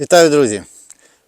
Вітаю, друзі!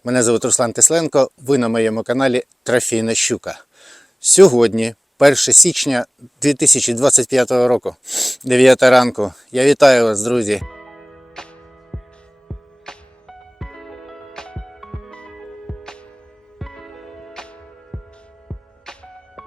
Мене звуть Руслан Тесленко. Ви на моєму каналі Трофійна Щука. Сьогодні, 1 січня 2025 року, 9 ранку. Я вітаю вас, друзі!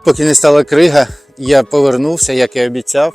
Поки не стала крига, я повернувся, як і обіцяв.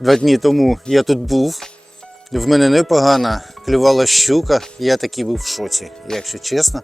Два дні тому я тут був. В мене непогано клювала щука, я такий був в шоці, якщо чесно.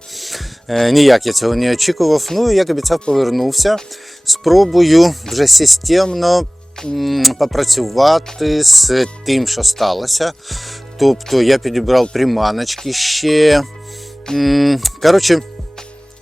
Е, ніяк я цього не очікував. Ну, як обіцяв, повернувся. Спробую вже системно попрацювати з тим, що сталося. Тобто я підібрав приманочки ще. Коротше,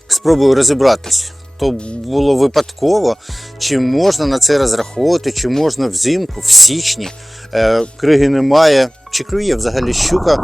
спробую розібратись. То було випадково, чи можна на це розраховувати, чи можна взимку, в січні. Е, криги немає, чи клює взагалі щука.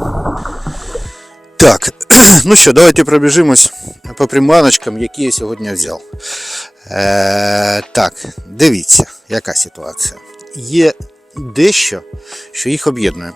Так, ну що, давайте пробіжимось по приманочкам, які я сьогодні взяв. Е, так, дивіться, яка ситуація. Є дещо, що їх об'єднує.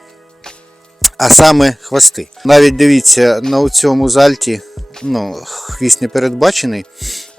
А саме хвости. Навіть дивіться, на цьому зальті ну, хвіст не передбачений,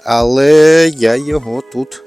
але я його тут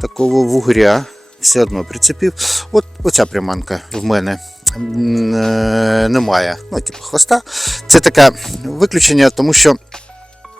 такого вугря все одно прицепив. От оця приманка в мене немає. Ну, типу, хвоста. Це таке виключення, тому що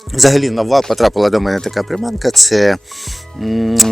взагалі нова потрапила до мене така приманка. Це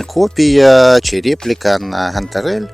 копія чи репліка на Ганtarель.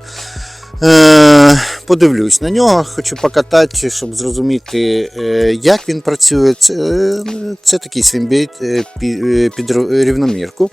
Е, подивлюсь на нього, хочу покатати, щоб зрозуміти, е, як він працює. Це, е, це такий е, е, під рівномірку.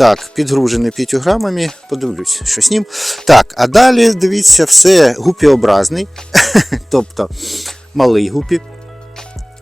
Так, підгружений 5 подивлюсь, що з ним. Так, а далі дивіться, все гупіобразний, тобто малий гупі,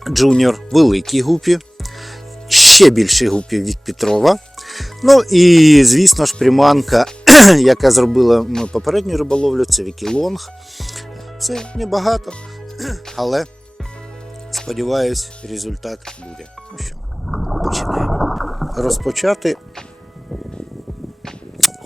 джуніор, великий гупі, ще більший гупі від Петрова. Ну і, звісно ж, приманка, яка зробила попередню риболовлю, це Вікілонг. Це небагато, але сподіваюсь, результат буде. Ну що, починаємо. Розпочати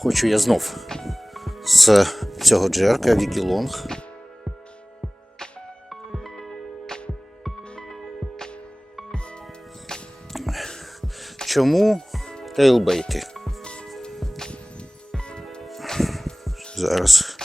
хочу я знов з цього джерка Вікілонг. Чому тейлбейти? Зараз.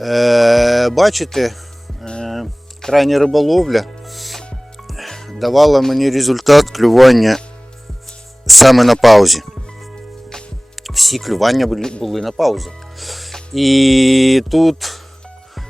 Е, бачите, е, крайня риболовля давала мені результат клювання саме на паузі. Всі клювання були, на паузі. І тут,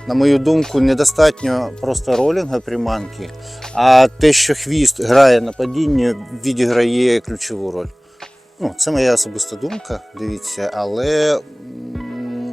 на мою думку, недостатньо просто ролінга приманки, а те, що хвіст грає на падінні, відіграє ключову роль. Ну, це моя особиста думка, дивіться, але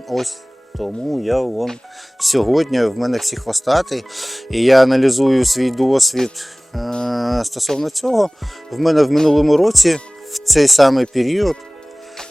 ось тому я вон сьогодні в мене всі хвостатий, і я аналізую свій досвід е, стосовно цього. В мене в минулому році, в цей самий період,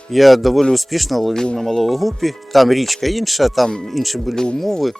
я доволі успішно ловив на малого гупі. Там річка інша, там інші були умови.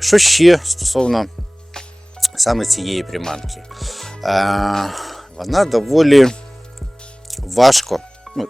Що ще стосовно саме цієї приманки? Вона доволі важко, ну,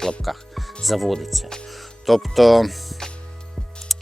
в лапках, заводиться. Тобто,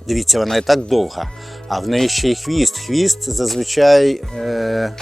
дивіться, вона і так довга, а в неї ще й хвіст. Хвіст зазвичай е,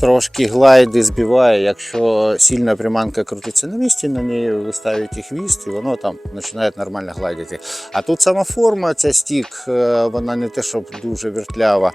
трошки глайди збиває, якщо сильна приманка крутиться на місці, на неї ви ставите хвіст, і воно там починає нормально гладити. А тут сама форма, ця стік, е, вона не те, щоб дуже вертлява,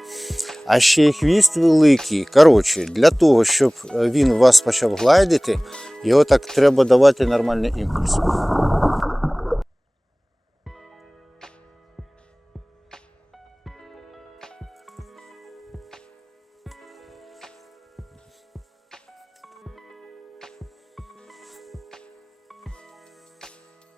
а ще й хвіст великий. Коротше, для того, щоб він у вас почав гладити, його так треба давати нормальний імпульс.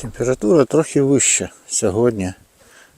Температура трохи вища сьогодні,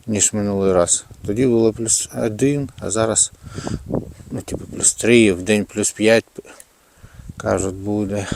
ніж минулий раз. Тоді було плюс один, а зараз ну, типу, плюс 3, в день плюс 5, кажуть, буде.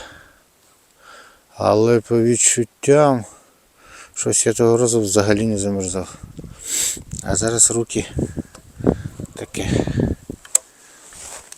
Але по відчуттям, щось я того разу взагалі не замерзав. А зараз руки таке.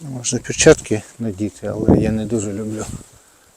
Ну, Можна перчатки надіти, але я не дуже люблю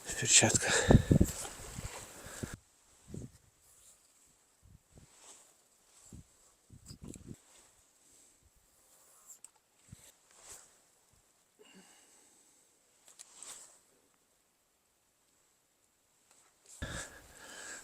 в перчатках.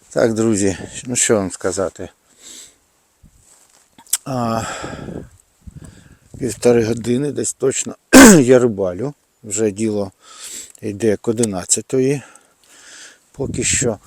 Так, друзі, ну що вам сказати? А, півтори години десь точно я рибалю. Вже діло йде к 11 Поки що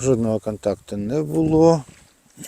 жодного контакту не було.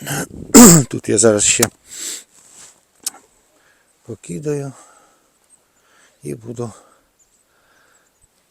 Тут я зараз ще покидаю і буду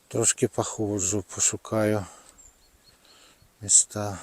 трошки походжу, пошукаю міста.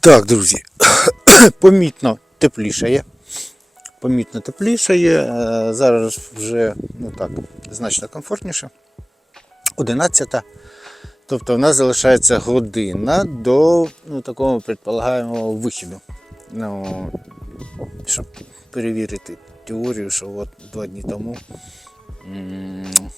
Так, друзі, помітно теплішає. Помітно теплішає. Е, Зараз вже ну так, значно комфортніше. 11. Тобто в нас залишається година до ну, такого предполагаємого вихіду. Ну, щоб перевірити теорію, що от два дні тому,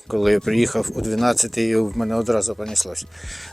коли я приїхав о 12 і в мене одразу понеслось.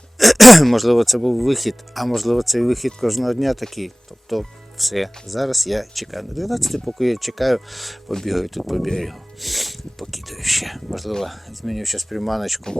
можливо, це був вихід, а можливо, цей вихід кожного дня такий. Тобто, все, зараз я чекаю на 12, поки я чекаю, побігаю тут по берегу. Покидаю ще. Можливо, зміню щось приманочку.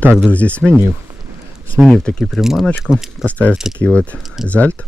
Так, друзі, змінив. Змінив таку приманочку, поставив такий от зальт.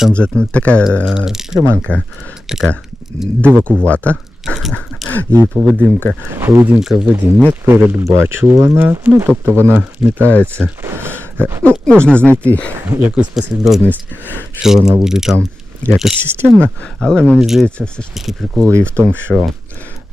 Там за- ну, така е, приманка така дивакувата. І поведінка, поведінка в воді не передбачувана. Ну, тобто вона мітається. Е, Ну, можна знайти якусь послідовність, що вона буде там якось системна, але мені здається, все ж таки прикол і в тому, що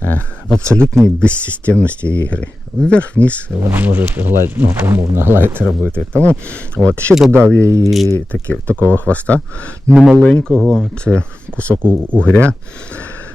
е, в абсолютній безсистемності ігри. Вверх-вниз вона може гладь, ну, умовно гладити робити. Тому от, ще додав я їй такі, такого хвоста немаленького, це кусок угря.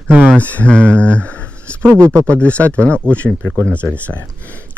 Ось, е, спробую поподвісати, вона дуже прикольно завісає.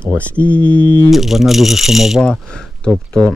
Ось. І вона дуже шумова. Тобто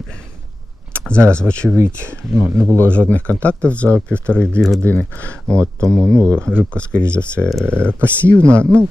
зараз, вочевидь, ну, не було жодних контактів за півтори-дві години. От, тому ну, рибка, скоріш за все, е, пасивна. Ну,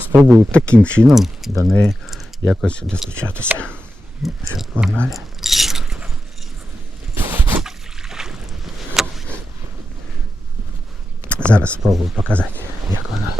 спробую таким чином до неї якось достучатися. Ну, що, погнали. Зараз спробую показати, як вона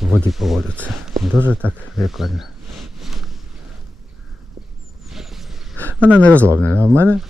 в воді поводиться. Дуже так прикольно. Вона не розловлена в мене.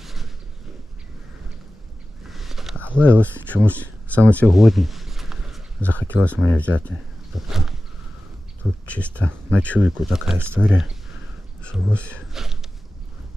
Але ось чомусь саме сьогодні захотілося мені взяти. Тобто тут чисто на чуйку така історія, що ось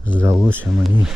здалося мені,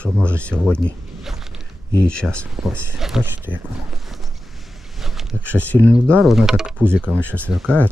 що може сьогодні її час. Ось, бачите, як вона. Якщо сильний удар, вона так пузиком ще сверкає.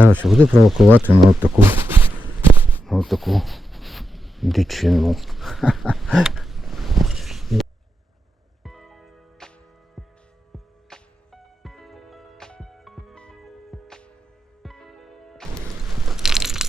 Коротше, буду провокувати на от таку, от таку дичину.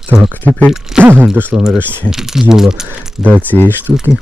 Так, тепер дошло нарешті діло до цієї штуки.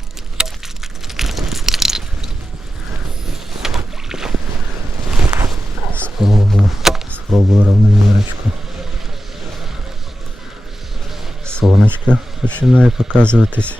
Спробую, спробую равномірочку. Сонечко починає показуватись.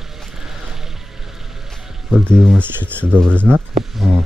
Подивимось, чи це добрий знак. О,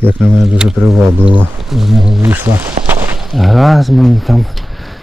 як на мене дуже привабливо. З нього вийшла гра з моїм там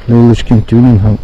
невеличким тюнінгом.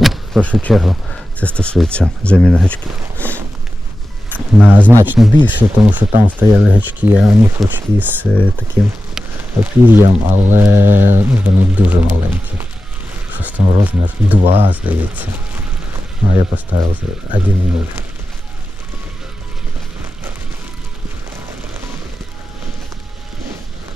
В першу чергу це стосується заміни гачків. На значно більше, тому що там стояли гачки, а вони хоч із е, таким опір'ям, але ну, вони дуже маленькі. щось там розмір 2, здається. Ну, а я поставив 1.0.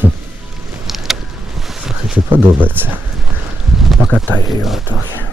Хм. Трохи подобається. Покатаю його трохи.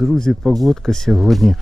Друзі, погодка сьогодні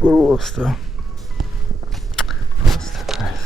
просто. Просто кайф.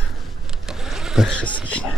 1 січня.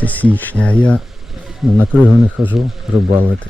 1 січня, а я ну, на кригу не хожу рибалити.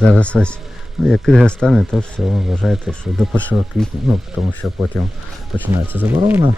Зараз ось, ну як крига стане, то все, вважайте, що до 1 квітня, ну тому що потім починається заборона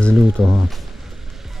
з лютого.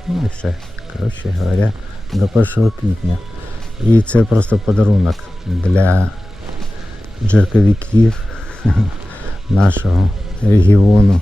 Ну і все. Коротше говоря, до 1 квітня. І це просто подарунок для джерковиків нашого регіону,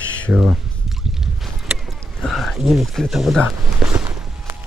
що є відкрита вода.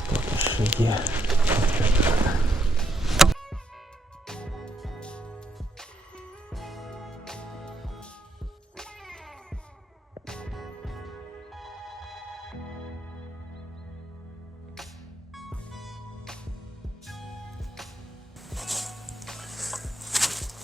Поки що є.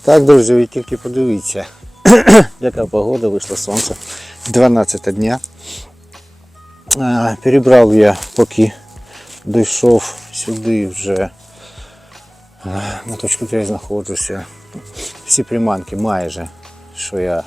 Так, друзі, ви тільки подивіться, яка погода, вийшло сонце. 12 дня. Перебрав я, поки дійшов сюди вже на точку, де я знаходжуся. Всі приманки майже, що я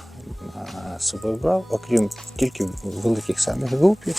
з собою брав, окрім тільки великих самих групів.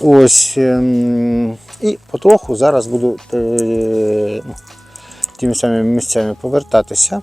Ось ем, і потроху зараз буду е, тими самими місцями повертатися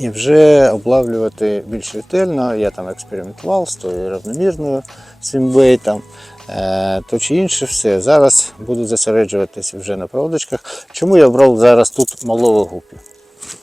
і вже облавлювати більш ретельно. Я там експериментував з тою рівномірною свімбейтом, е, то чи інше все. Зараз буду зосереджуватися вже на проводочках. Чому я обрав зараз тут малого гупі?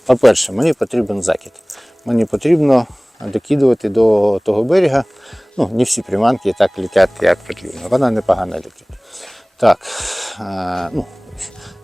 По-перше, мені потрібен закид. Мені потрібно докидувати до того берега. Ну, не всі приманки так летять, як потрібно. Вона непогано летить. Так, е, ну,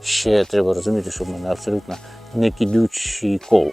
ще треба розуміти, що в мене абсолютно не кидючий кол.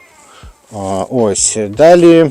Ось. Далі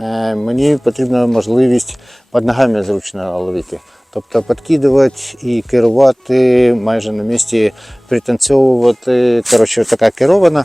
е, мені потрібна можливість під ногами зручно ловити. Тобто підкидувати і керувати майже на місці, пританцьовувати. Коротше, така керована,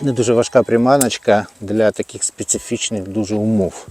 не дуже важка приманочка для таких специфічних дуже умов.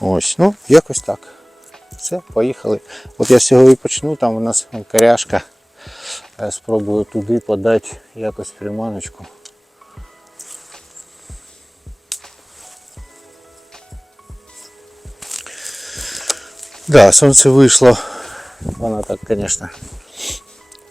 Ось, ну, якось так. Все, поїхали. От я з цього і почну, там у нас коряшка. Е, Спробую туди подати якось приманочку. Да, сонце вийшло. Воно так, звісно,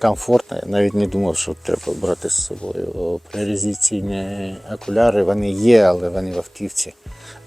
комфортно. Я навіть не думав, що треба брати з собою прорізаційні окуляри. Вони є, але вони в автівці.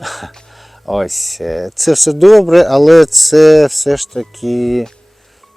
Ось. е, Це все добре, але це все ж таки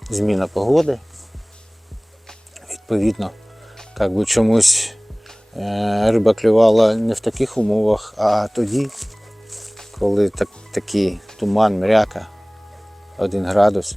зміна погоди. Відповідно, як би чомусь е, риба клювала не в таких умовах, а тоді, коли так, такий туман, мряка. 1 градус.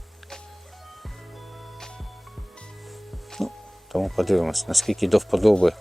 Ну, тому подивимось, наскільки до вподоби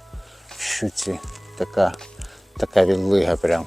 щуці така, така відлига прям.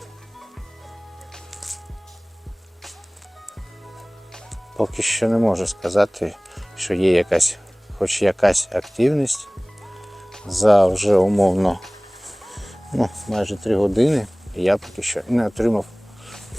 Поки що не можу сказати, що є якась, хоч якась активність за вже умовно ну, майже 3 години. Я поки що не отримав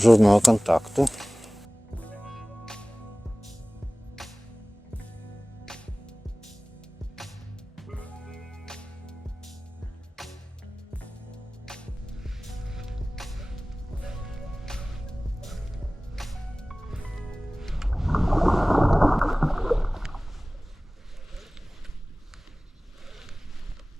жодного контакту.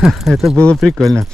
Это было прикольно.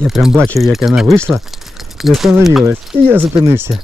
Я прям бачив, як вона вийшла і остановилась. І я зупинився.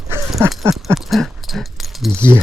Є.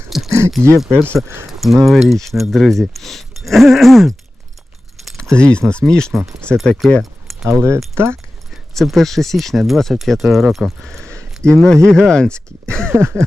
Є перша новорічна, друзі. Звісно, смішно, все таке. Але так, це 1 січня 25-го року. І на гігантський,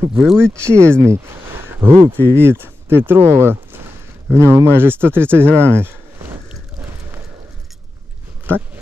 величезний гупі від Петрова. В нього майже 130 грамів.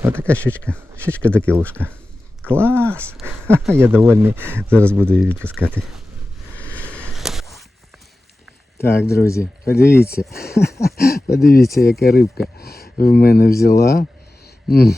Так, отака щучка. Щучка до кілушка. Клас! Я довольний. Зараз буду її відпускати. Так, друзі, подивіться. Подивіться, яка рибка в мене взяла.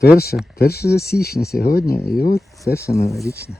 Перша, перша січня сьогодні. І от перша новорічна.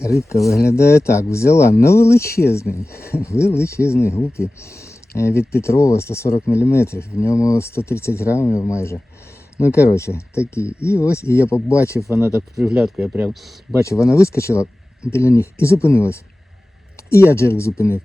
Рибка виглядає так. Взяла на величезний, величезний гупі е, від Петрова 140 мм. В ньому 130 грамів майже. Ну, коротше, такі. І ось, і я побачив, вона так приглядку, я прям бачив, вона вискочила біля них і зупинилась. І я джерк зупинив.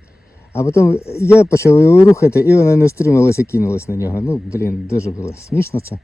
А потім я почав його рухати, і вона не стрималася, кинулась на нього. Ну, блін, дуже було смішно це.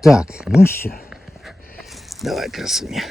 Так, ну що. Давай, красуня.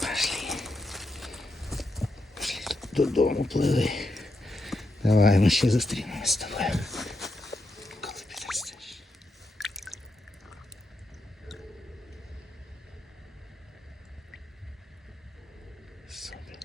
Пошли. Пошли додому пливи. Давай, ми ще зустрінемось з тобою. Коли підростеш. Супер.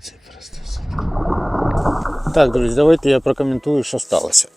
Це просто супер. Так, друзі, давайте я прокоментую, що сталося.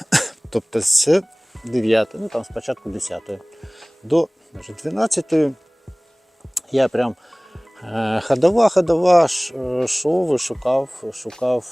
Тобто з 9, ну там спочатку 10 до 12 я прям е, ходова, ходова, ш- і шукав, шукав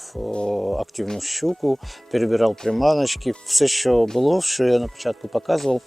активну щуку, перебирав приманочки, все, що було, що я на початку показував,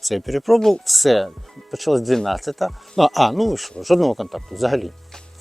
все я перепробував, все. Почалась 12. Ну, а, ну і що, жодного контакту взагалі.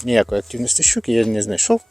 Ніякої активності щуки я не знайшов.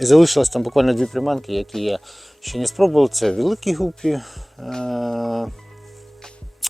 І залишилось там буквально дві приманки, які я ще не спробував. Це великі гупі. Е-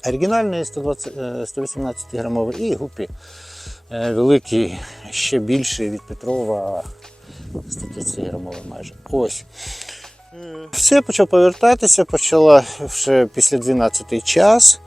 оригінальний 120, е, 118 грамовий і гупі е, великий, ще більший від Петрова 130 грамовий майже. Ось. Все почав повертатися, почала вже після 12 час.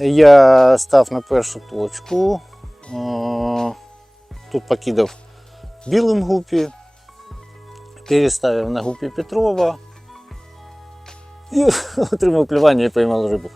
Я став на першу точку. Тут покидав білим гупі, переставив на гупі Петрова і отримав клювання і поймав рибу.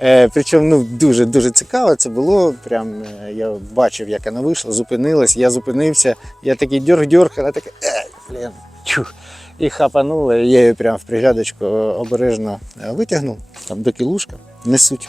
Е, причому ну, дуже-дуже цікаво це було. Прям е, я бачив, як вона вийшла, зупинилась, я зупинився, я такий дьорг-дьорг, вона така, е, блін, чух. І хапанула, і я її прям в приглядочку обережно е, витягнув, там до кілушка, несуть.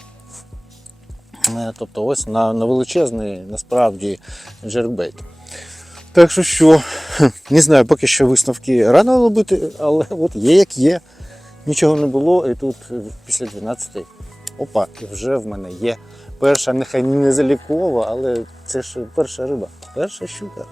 Е, Тобто ось на, на величезний насправді джеркбейт. Так що що, не знаю, поки що висновки рано робити, але от є як є. Нічого не було, і тут е, після 12 опа, і вже в мене є перша, нехай не залікова, але це ж перша риба, перша щука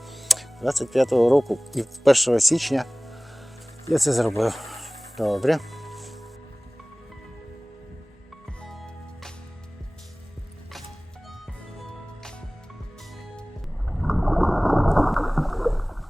25-го року і 1 січня я це зробив. Добре.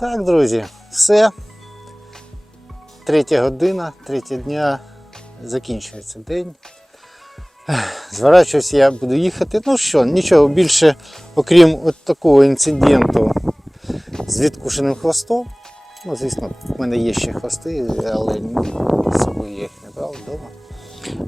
Так, друзі, все. Третя година, третя дня, закінчується день. Зворачуюсь, я буду їхати. Ну що, нічого більше, окрім от такого інциденту з відкушеним хвостом. Ну, звісно, в мене є ще хвости, але з собою я їх не брав вдома.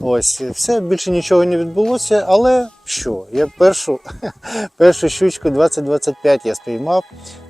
Ось, все, більше нічого не відбулося, але що? Я першу, першу щучку 2025 я спіймав.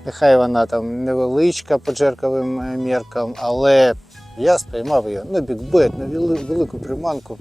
Нехай вона там невеличка по джерковим е, міркам, але я спіймав її на бікбет, на велику приманку,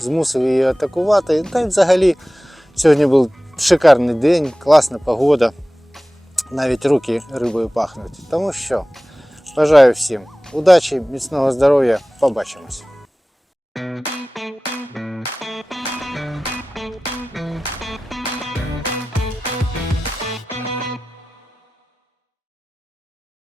змусив її атакувати. Та й взагалі сьогодні був шикарний день, класна погода. Навіть руки рибою пахнуть. Тому що бажаю всім удачі, міцного здоров'я, побачимось.